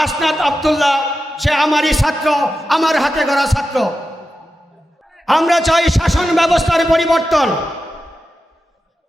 হাসনাত আবদুল্লাহ, সে আমারই ছাত্র, আমার হাতে গড়া ছাত্র। আমরা চাই শাসন ব্যবস্থার পরিবর্তন।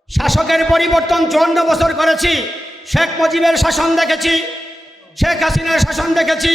শাসকের পরিবর্তন চুয়ান্ন বছর করেছি, শেখ মুজিবের শাসন দেখেছি, শেখ হাসিনার শাসন দেখেছি,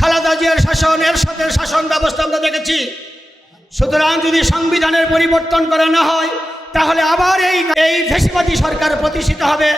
খালেদা জিয়ার শাসন, এরশাদের শাসন ব্যবস্থা আমরা দেখেছি। সুতরাং যদি সংবিধানের পরিবর্তন করা না হয়, তাহলে আবার এই এই ফেসিবাদী সরকার প্রতিষ্ঠিত হবে।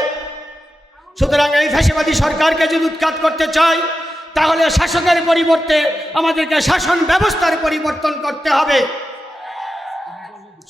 সুতরাং এই ফেসিবাদী সরকারকে যদি উৎখাত করতে চাই তাহলে শাসকের পরিবর্তে আমাদেরকে শাসন ব্যবস্থার পরিবর্তন করতে হবে।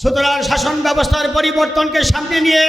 সুতরাং শাসন ব্যবস্থার পরিবর্তনকে সামনে নিয়ে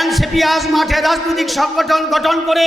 এনসিপি আজ মাঠে রাজনৈতিক সংগঠন গঠন করে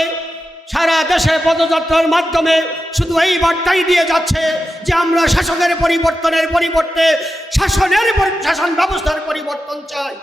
সারা দেশে পদযাত্রার মাধ্যমে শুধু এই বার্তাই দিয়ে যাচ্ছে যে আমরা শাসকের পরিবর্তনের পরিবর্তে শাসনের শাসন ব্যবস্থার পরিবর্তন চাই।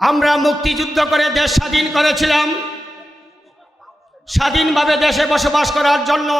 আমরা মুক্তিযুদ্ধ করে দেশ স্বাধীন করেছিলাম। স্বাধীনভাবে দেশে বসবাস করার জন্য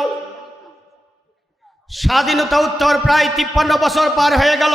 স্বাধীনতা উত্তর প্রায় তিপ্পান্ন বছর পার হয়ে গেল।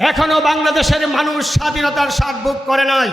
এখনও বাংলাদেশের মানুষ স্বাধীনতার স্বাদ ভোগ করে নাই।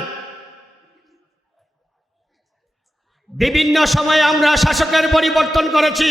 বিভিন্ন সময়ে আমরা শাসকের পরিবর্তন করেছি।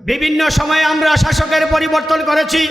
বিভিন্ন সময়ে আমরা শাসকের পরিবর্তন করেছি।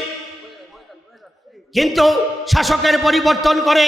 কিন্তু শাসকের পরিবর্তন করে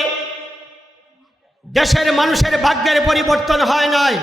দেশের মানুষের ভাগ্যের পরিবর্তন হয় নাই।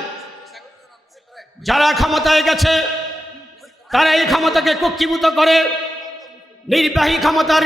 যারা ক্ষমতায় গেছে, তারা এই ক্ষমতাকে কুক্ষিভূত করে। নির্বাহী ক্ষমতার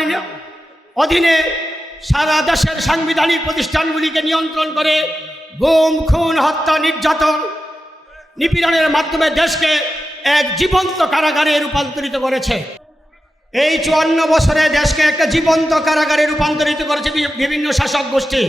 অধীনে সারা দেশের সাংবিধানিক প্রতিষ্ঠানগুলিকে নিয়ন্ত্রণ করে গুম, খুন, হত্যা, নির্যাতন নিপীড়নের মাধ্যমে দেশকে এক জীবন্ত কারাগারে রূপান্তরিত করেছে। এই চুয়ান্ন বছরে দেশকে একটা জীবন্ত কারাগারে রূপান্তরিত করেছে বিভিন্ন শাসক গোষ্ঠী।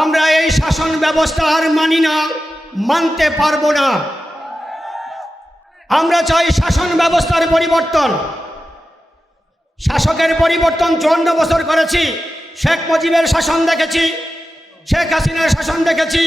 আমরা এই শাসন ব্যবস্থা আর মানি না, মানতে পারব না। আমরা চাই শাসন ব্যবস্থার পরিবর্তন। শাসকের পরিবর্তন চুয়ান্ন বছর করেছি, শেখ মুজিবের শাসন দেখেছি, শেখ হাসিনার শাসন দেখেছি,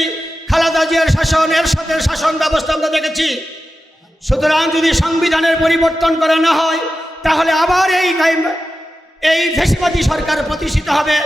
খালেদা জিয়ার শাসন, এরশাদের শাসন ব্যবস্থা আমরা দেখেছি। সুতরাং যদি সংবিধানের পরিবর্তন করা না হয়, তাহলে আবার এই এই ফেসিবাদী সরকার প্রতিষ্ঠিত হবে।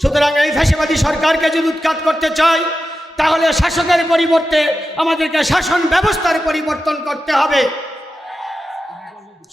সুতরাং এই ফ্যাসিবাদী সরকারকে যদি উৎখাত করতে চাই, তাহলে শাসকের পরিবর্তে আমাদেরকে শাসন ব্যবস্থার পরিবর্তন করতে হবে।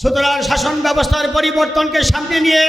সুতরাং শাসন ব্যবস্থার পরিবর্তনকে সামনে নিয়ে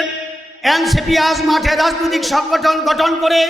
এনসিপি আজ মাঠে রাজনৈতিক সংগঠন গঠন করে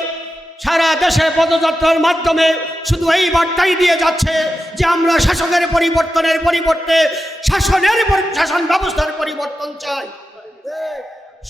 সারা দেশে পদযাত্রার মাধ্যমে শুধু এই বার্তাই দিয়ে যাচ্ছে যে আমরা শাসকের পরিবর্তনের পরিবর্তে শাসনের শাসন ব্যবস্থার পরিবর্তন চাই।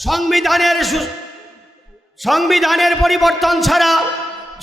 সংবিধানের সংবিধানের পরিবর্তন ছাড়া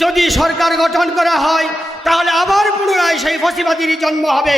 যদি সরকার গঠন করা হয়, তাহলে আবার পুনরায় সেই ফসিবাদীরই জন্ম হবে।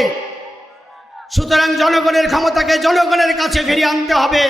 সুতরাং জনগণের ক্ষমতাকে জনগণের কাছে ফিরিয়ে আনতে হবে।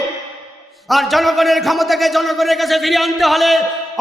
আর জনগণের ক্ষমতাকে জনগণের কাছে ফিরিয়ে আনতে হলে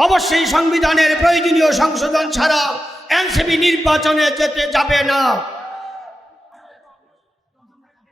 অবশ্যই সংবিধানের প্রয়োজনীয় সংশোধন ছাড়া এনসিপি নির্বাচনে যেতে যাবে না।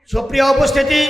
সুপ্রিয় উপস্থিতি,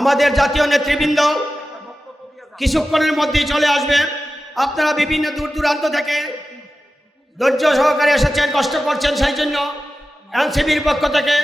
আমাদের জাতীয় নেতৃবৃন্দ কিছুক্ষণের মধ্যেই চলে আসবে। আপনারা বিভিন্ন দূর দূরান্ত থেকে ধৈর্য সহকারে এসেছেন, কষ্ট করছেন সেই জন্য এনসিপির পক্ষ থেকে,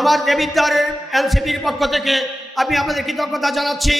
আমার দেবিদ্বারের এনসিপির পক্ষ থেকে আমি আপনাদের কৃতজ্ঞতা জানাচ্ছি।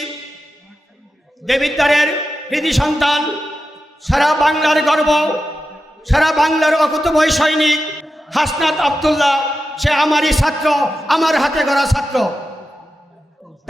দেবিদ্বারের কৃতি সন্তান, সারা বাংলার গর্ব, সারা বাংলার অকুতভয় সৈনিক, হাসনাত আবদুল্লাহ, সে আমারই ছাত্র, আমার হাতে গড়া ছাত্র।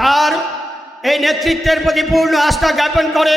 তার এই নেতৃত্বের প্রতি পূর্ণ আস্থা জ্ঞাপন করে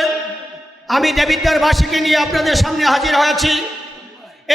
আমি দেবিদ্যারবাসীকে নিয়ে আপনাদের সামনে হাজির হয়েছি।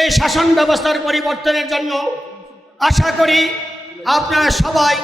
এই শাসন ব্যবস্থার পরিবর্তনের জন্য আশা করি আপনারা সবাই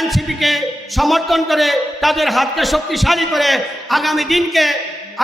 এনসিপিকে সমর্থন করে তাদের হাতকে শক্তিশালী করে আগামী দিনকে,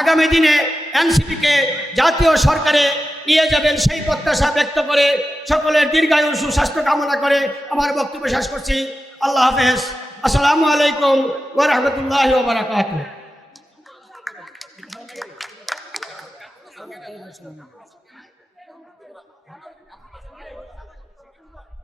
আগামী দিনে এনসিপিকে জাতীয় সরকারে নিয়ে যাবেন সেই প্রত্যাশা ব্যক্ত করে সকলের দীর্ঘায়ু সুস্বাস্থ্য কামনা করে আমার বক্তব্য শেষ করছি। আল্লাহ হাফেজ। আসসালামু আলাইকুম ওরহমতুল্লাহ বারাকাত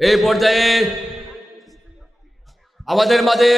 এই পর্যায়ে আমাদের মাঝে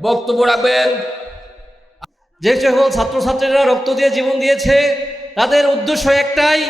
বক্তব্য রাখবেন। যে সকল ছাত্রছাত্রীরা রক্ত দিয়ে জীবন দিয়েছে তাদের উদ্দেশ্য একটাই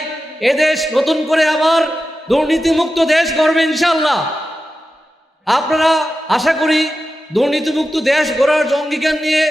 এদেশ নতুন করে আবার দুর্নীতিমুক্ত দেশ গড়বে ইনশাল্লাহ আপনারা আশা করি দুর্নীতিমুক্ত দেশ গড়ার অঙ্গীকার নিয়ে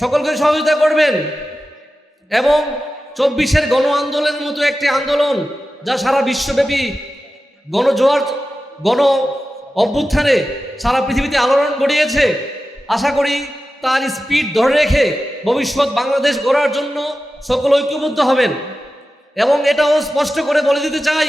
সকলকে সহযোগিতা করবেন এবং চব্বিশের গণ আন্দোলনের মতো একটি আন্দোলন যা সারা বিশ্বব্যাপী গণজোয়ার, গণ অভ্যুত্থানে সারা পৃথিবীতে আলোড়ন গড়িয়েছে। আশা করি তার স্পিড ধরে রেখে ভবিষ্যৎ বাংলাদেশ গড়ার জন্য সকল ঐক্যবদ্ধ হবেন। এবং এটাও স্পষ্ট করে বলে দিতে চাই,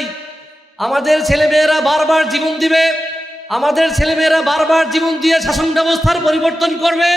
আমাদের ছেলেমেয়েরা বারবার জীবন দিবে। আমাদের ছেলেমেয়েরা বারবার জীবন দিয়ে শাসন ব্যবস্থার পরিবর্তন করবে।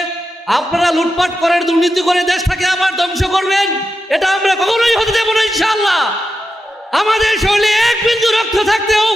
আপনারা লুটপাট করেন, দুর্নীতি করে দেশটাকে আবার ধ্বংস করবেন। এটা আমরা কখনোই হতে দেবো না, ইনশাআল্লাহ। আমাদের শরীরে এক বিন্দু রক্ত থাকতেও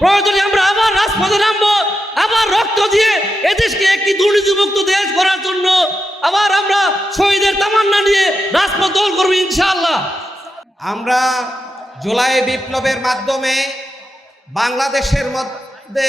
প্রয়োজনে আমরা আবার রাজপথে নামবো, আবার রক্ত দিয়ে এদেশকে একটি দুর্নীতিমুক্ত দেশ করার জন্য আবার আমরা শহীদের তামান্না নিয়ে রাজপথ দল করব, ইনশাআল্লাহ। আমরা জুলাই বিপ্লবের মাধ্যমে বাংলাদেশের মধ্যে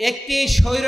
একটি স্বৈর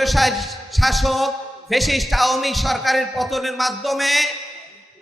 শাসক ফেসিস্ট আওয়ামী সরকারের পতনের মাধ্যমে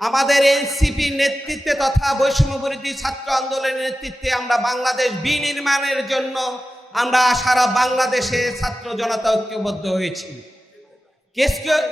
আমাদের এনসিপির নেতৃত্বে তথা বৈষম্যবিরোধী ছাত্র আন্দোলনের নেতৃত্বে আমরা বাংলাদেশ বিনির্মাণের জন্য আমরা সারা বাংলাদেশে ছাত্র জনতা ঐক্যবদ্ধ হয়েছি।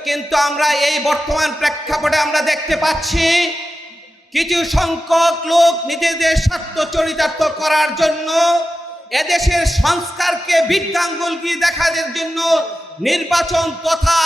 কিন্তু আমরা এই বর্তমান প্রেক্ষাপটে আমরা দেখতে পাচ্ছি কিছু সংখ্যক লোক নিজেদের স্বার্থ চরিতার্থ করার জন্য এদেশের সংস্কারকে বৃদ্ধাঙ্গুলকি দেখাদের জন্য নির্বাচন তথা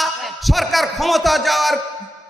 সরকার ক্ষমতা যাওয়ার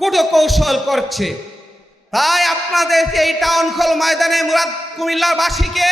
কুটো কৌশল করছে। তাই আপনাদের এই টাউন হল ময়দানে মুরাদ কুমিল্লাবাসীকে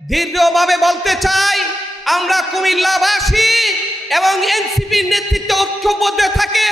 দৃঢ়ভাবে বলতে চাই, আমরা কুমিল্লাবাসী এবং এনসিপির নেতৃত্বে ঐক্যবদ্ধ থাকে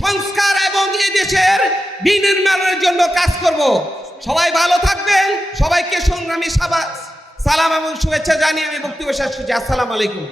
সংস্কার এবং এই দেশের বিনির্মাণের জন্য কাজ করব। সবাই ভালো থাকবেন, সবাইকে সংগ্রামী সাবা সালাম এবং শুভেচ্ছা জানিয়ে আমি বক্তব্য শেষ করছি। আসসালামু আলাইকুম।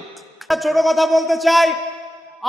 ছোট কথা বলতে চাই।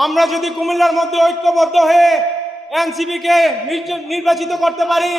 আমরা যদি কুমিল্লার মধ্যে ঐক্যবদ্ধ হয়ে এনসিপিকে নির্বাচিত করতে পারি,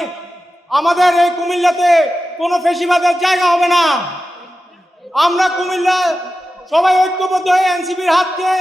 আমাদের এই কুমিল্লাতে কোনো ফেসিবাদের জায়গা হবে না। আমরা কুমিল্লা সবাই ঐক্যবদ্ধ হয়ে এনসিপির হাতকে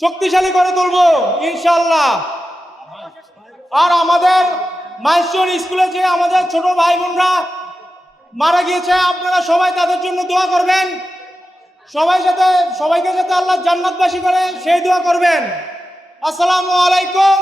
শক্তিশালী করে তুলব ইনশাল্লাহ আর আমাদের মাইস্টোর স্কুলে যে আমাদের ছোট ভাই বোনরা মারা গিয়েছে, আপনারা সবাই তাদের জন্য দোয়া করবেন। সবাই সাথে সবাইকে যাতে আল্লাহ জান্নাতবাসী করে, সেই দোয়া করবেন। আসসালামু আলাইকুম।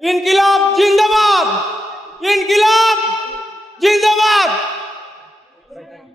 ইনকিলাব জিন্দাবাদ। ইনকিলাব জিন্দাবাদ।